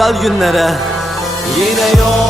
Güzel günlere. Yine yoksun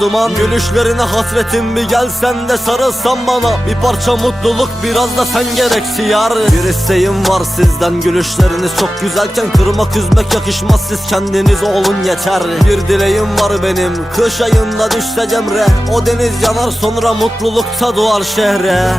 duman. Gülüşlerine hasretim bir gelsen de sarılsan bana. Bir parça mutluluk biraz da sen gereksi yar Bir isteğim var sizden gülüşleriniz çok güzelken Kırmak üzmek yakışmaz. Siz kendiniz olun yeter. Bir dileğim var benim kış ayında düşse cemre. O deniz yanar sonra mutlulukta doğar şehre